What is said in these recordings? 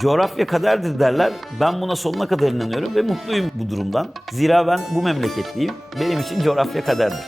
Coğrafya kaderdir derler. Ben buna sonuna kadar inanıyorum ve mutluyum bu durumdan. Zira ben bu memleketliyim. Benim için coğrafya kaderdir.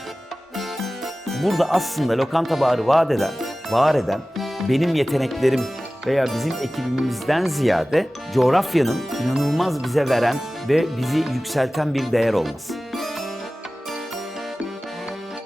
Burada aslında lokanta barı vaat eden, var eden benim yeteneklerim veya bizim ekibimizden ziyade coğrafyanın inanılmaz bize veren ve bizi yükselten bir değer olması.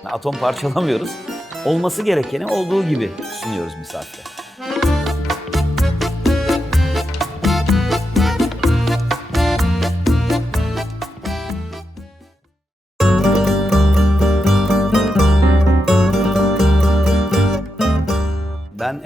Atom parçalamıyoruz. Olması gerekeni olduğu gibi sunuyoruz misafire.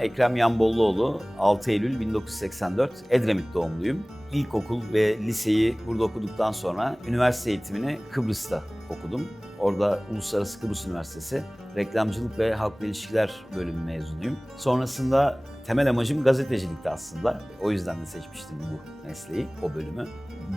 Ekrem Yanbolluoğlu, 6 Eylül 1984 Edremit doğumluyum. İlkokul ve liseyi burada okuduktan sonra üniversite eğitimini Kıbrıs'ta okudum. Orada Uluslararası Kıbrıs Üniversitesi Reklamcılık ve Halkla İlişkiler bölümü mezunuyum. Sonrasında temel amacım gazetecilikti aslında. O yüzden de seçmiştim bu mesleği, o bölümü.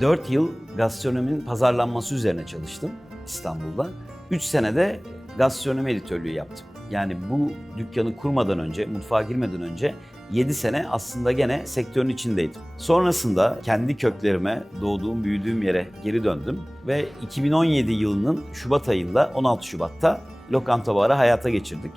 4 yıl gastronominin pazarlanması üzerine çalıştım İstanbul'da. 3 senede gastronomi editörlüğü yaptım. Yani bu dükkanı kurmadan önce, mutfağa girmeden önce 7 sene aslında gene sektörün içindeydim. Sonrasında kendi köklerime, doğduğum, büyüdüğüm yere geri döndüm ve 2017 yılının Şubat ayında, 16 Şubat'ta Lokanta Barı hayata geçirdik.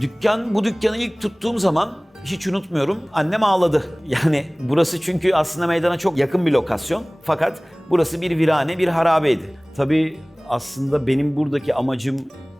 Dükkan, bu dükkanı ilk tuttuğum zaman hiç unutmuyorum. Annem ağladı. Yani burası çünkü aslında meydana çok yakın bir lokasyon. Fakat burası bir virane, bir harabeydi. Tabii aslında benim buradaki amacım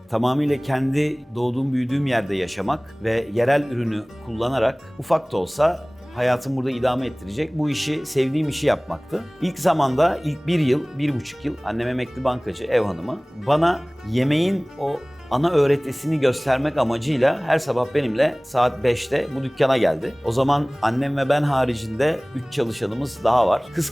tamamıyla kendi doğduğum, büyüdüğüm yerde yaşamak ve yerel ürünü kullanarak ufak da olsa hayatımı burada idame ettirecek bu işi, sevdiğim işi yapmaktı. İlk zamanda, ilk bir yıl, bir buçuk yıl annem emekli bankacı, ev hanımı. Bana yemeğin o ana öğretisini göstermek amacıyla her sabah benimle saat 5'te bu dükkana geldi. O zaman annem ve ben haricinde 3 çalışanımız daha var. Kız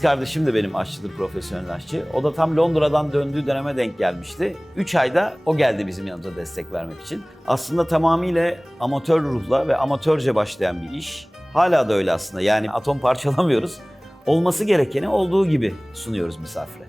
kardeşim de benim aşçıdır, profesyonel aşçı. O da tam Londra'dan döndüğü döneme denk gelmişti. 3 ayda o geldi bizim yanımıza destek vermek için. Aslında tamamıyla amatör ruhla ve amatörce başlayan bir iş. Hala da öyle aslında. Yani atom parçalamıyoruz. Olması gerekeni olduğu gibi sunuyoruz misafire.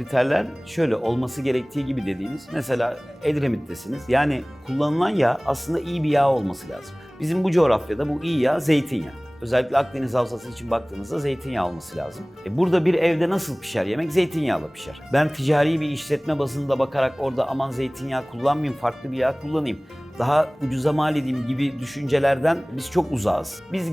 Kriterler şöyle olması gerektiği gibi dediğimiz mesela Edremit'tesiniz. Yani kullanılan yağ aslında iyi bir yağ olması lazım. Bizim bu coğrafyada bu iyi yağ zeytinyağı. Özellikle Akdeniz havzası için baktığınızda zeytinyağı olması lazım. E burada bir evde nasıl pişer yemek? Zeytinyağıyla pişer. Ben ticari bir işletme bazında bakarak orada aman zeytinyağı kullanmayayım, farklı bir yağ kullanayım daha ucuza mal edeyim gibi düşüncelerden biz çok uzağız. Biz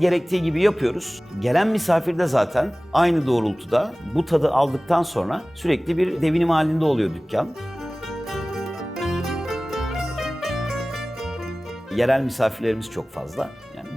gerektiği gibi yapıyoruz. Gelen misafir de zaten aynı doğrultuda bu tadı aldıktan sonra sürekli bir devinim halinde oluyor dükkan. Yerel misafirlerimiz çok fazla.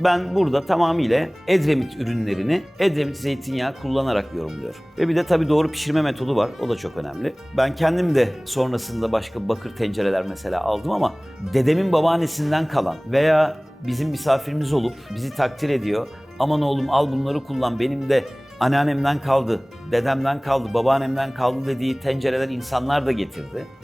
Ben burada tamamıyla Edremit ürünlerini Edremit zeytinyağı kullanarak yorumluyorum. Ve bir de tabii doğru pişirme metodu var. O da çok önemli. Ben kendim de sonrasında başka bakır tencereler mesela aldım ama dedemin babaannesinden kalan veya bizim misafirimiz olup bizi takdir ediyor. Aman oğlum al bunları kullan benim de anneannemden kaldı, dedemden kaldı, babaannemden kaldı dediği tencereler insanlar da getirdi.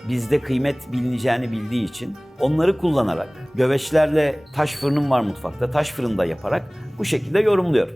Bizde kıymet bilineceğini bildiği için onları kullanarak, göveçlerle taş fırınım var mutfakta, taş fırında yaparak bu şekilde yorumluyorum.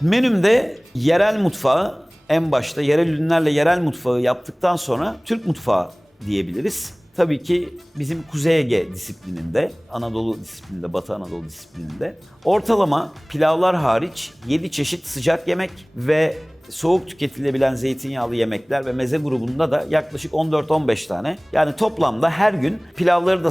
Menümde yerel mutfağı en başta yerel ürünlerle yerel mutfağı yaptıktan sonra Türk mutfağı diyebiliriz. Tabii ki bizim Kuzey Ege disiplininde, Anadolu disiplininde, Batı Anadolu disiplininde ortalama pilavlar hariç 7 çeşit sıcak yemek ve soğuk tüketilebilen zeytinyağlı yemekler ve meze grubunda da yaklaşık 14-15 tane. Yani toplamda her gün pilavları da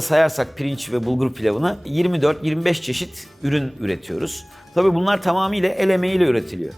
sayarsak pirinç ve bulgur pilavını 24-25 çeşit ürün üretiyoruz. Tabii bunlar tamamıyla el emeğiyle üretiliyor.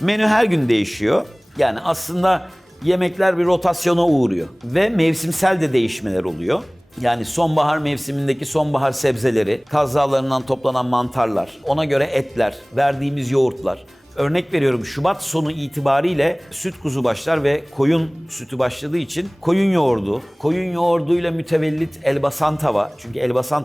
Menü her gün değişiyor. Yani aslında yemekler bir rotasyona uğruyor ve mevsimsel de değişmeler oluyor. Yani sonbahar mevsimindeki sonbahar sebzeleri, kaz dağlarından toplanan mantarlar, ona göre etler, verdiğimiz yoğurtlar. Örnek veriyorum Şubat sonu itibariyle süt kuzu başlar ve koyun sütü başladığı için koyun yoğurdu, koyun yoğurduyla mütevellit elbasan tava. Çünkü elbasan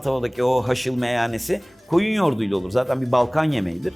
tavadaki o haşıl meyanesi koyun yoğurduyla olur. Zaten bir Balkan yemeğidir.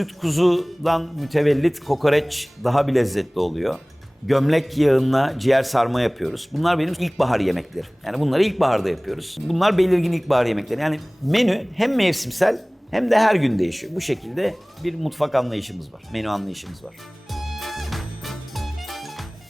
Süt kuzudan mütevellit kokoreç daha bir lezzetli oluyor. Gömlek yağına ciğer sarma yapıyoruz. Bunlar benim ilkbahar yemeklerim. Yani bunları ilkbaharda yapıyoruz. Bunlar belirgin ilkbahar yemekleri. Yani menü hem mevsimsel hem de her gün değişiyor. Bu şekilde bir mutfak anlayışımız var. Menü anlayışımız var.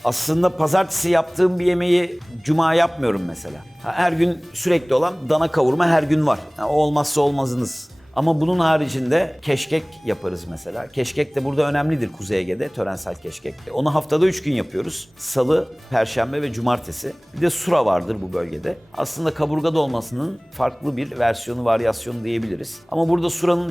Aslında pazartesi yaptığım bir yemeği cuma yapmıyorum mesela. Her gün sürekli olan dana kavurma her gün var. Ha, O olmazsa olmazınız. Ama bunun haricinde keşkek yaparız mesela. Keşkek de burada önemlidir Kuzey Ege'de, törensel keşkek. Onu haftada 3 gün yapıyoruz. Salı, perşembe ve cumartesi. Bir de sura vardır bu bölgede. Aslında kaburga dolmasının farklı bir versiyonu, varyasyonu diyebiliriz. Ama burada suranın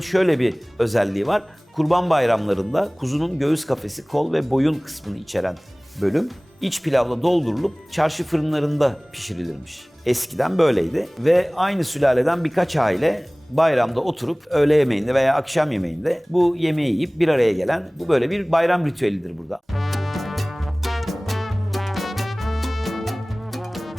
şöyle bir özelliği var. Kurban bayramlarında kuzunun göğüs kafesi, kol ve boyun kısmını içeren bölüm iç pilavla doldurulup çarşı fırınlarında pişirilirmiş. Eskiden böyleydi ve aynı sülaleden birkaç aile bayramda oturup öğle yemeğinde veya akşam yemeğinde bu yemeği yiyip bir araya gelen bu böyle bir bayram ritüelidir burada.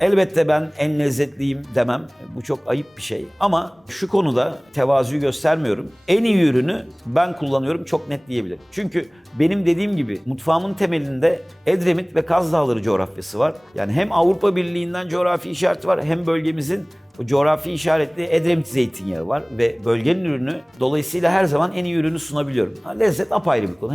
Elbette ben en lezzetliyim demem. Bu çok ayıp bir şey. Ama şu konuda tevazu göstermiyorum. En iyi ürünü ben kullanıyorum çok net diyebilirim. Çünkü benim dediğim gibi mutfağımın temelinde Edremit ve Kaz Dağları coğrafyası var. Yani hem Avrupa Birliği'nden coğrafi işareti var hem bölgemizin o coğrafi işaretli Edremit zeytinyağı var ve bölgenin ürünü dolayısıyla her zaman en iyi ürünü sunabiliyorum. Ha, lezzet apayrı bir konu.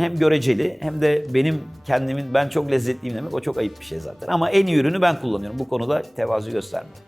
Hem göreceli hem de benim kendimin ben çok lezzetliyim demek o çok ayıp bir şey zaten. Ama en iyi ürünü ben kullanıyorum. Bu konuda tevazu göstermiyorum.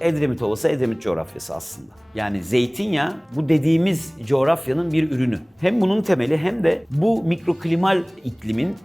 Edremit Ovası Edremit coğrafyası aslında. Yani zeytinyağı bu dediğimiz coğrafyanın bir ürünü. Hem bunun temeli hem de bu mikroklimal iklimin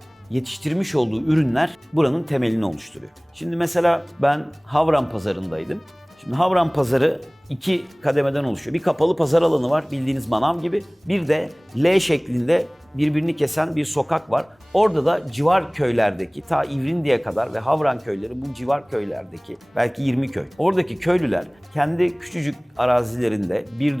yetiştirmiş olduğu ürünler buranın temelini oluşturuyor. Şimdi mesela ben Havran pazarındaydım. Şimdi Havran pazarı iki kademeden oluşuyor. Bir kapalı pazar alanı var bildiğiniz manav gibi. Bir de L şeklinde birbirini kesen bir sokak var. Orada da civar köylerdeki ta İvrindi'ye kadar ve Havran köyleri bu civar köylerdeki belki 20 köy. Oradaki köylüler kendi küçücük arazilerinde bir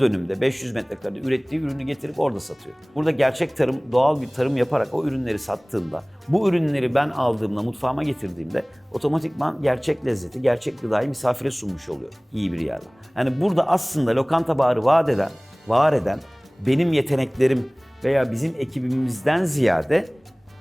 dönümde 500 metrekarede ürettiği ürünü getirip orada satıyor. Burada gerçek tarım, doğal bir tarım yaparak o ürünleri sattığında, bu ürünleri ben aldığımda, mutfağıma getirdiğimde otomatikman gerçek lezzeti, gerçek gıdayı misafire sunmuş oluyor iyi bir yerde. Yani burada aslında lokanta bağrı vaat eden, var eden benim yeteneklerim veya bizim ekibimizden ziyade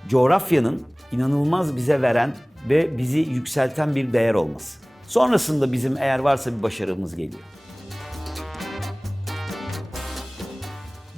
coğrafyanın inanılmaz bize veren ve bizi yükselten bir değer olması. Sonrasında bizim eğer varsa bir başarımız geliyor.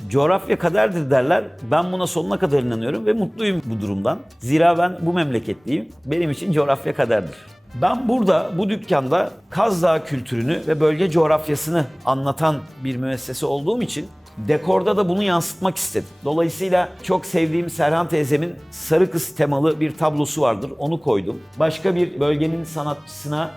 Coğrafya kaderdir derler. Ben buna sonuna kadar inanıyorum ve mutluyum bu durumdan. Zira ben bu memleketliyim. Benim için coğrafya kaderdir. Ben burada, bu dükkanda Kaz Dağı kültürünü ve bölge coğrafyasını anlatan bir müessese olduğum için dekorda da bunu yansıtmak istedim. Dolayısıyla çok sevdiğim Serhan teyzemin Sarı Kız temalı bir tablosu vardır. Onu koydum. Başka bir bölgenin sanatçısına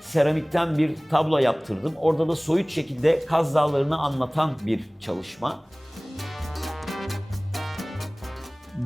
seramikten bir tablo yaptırdım. Orada da soyut şekilde Kaz Dağları'nı anlatan bir çalışma.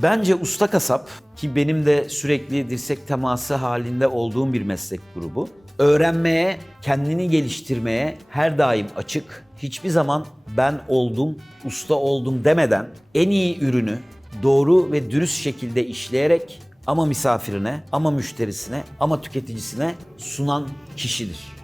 Bence usta kasap ki benim de sürekli dirsek teması halinde olduğum bir meslek grubu. Öğrenmeye, kendini geliştirmeye her daim açık. Hiçbir zaman ben oldum, usta oldum demeden en iyi ürünü doğru ve dürüst şekilde işleyerek ama misafirine, ama müşterisine, ama tüketicisine sunan kişidir.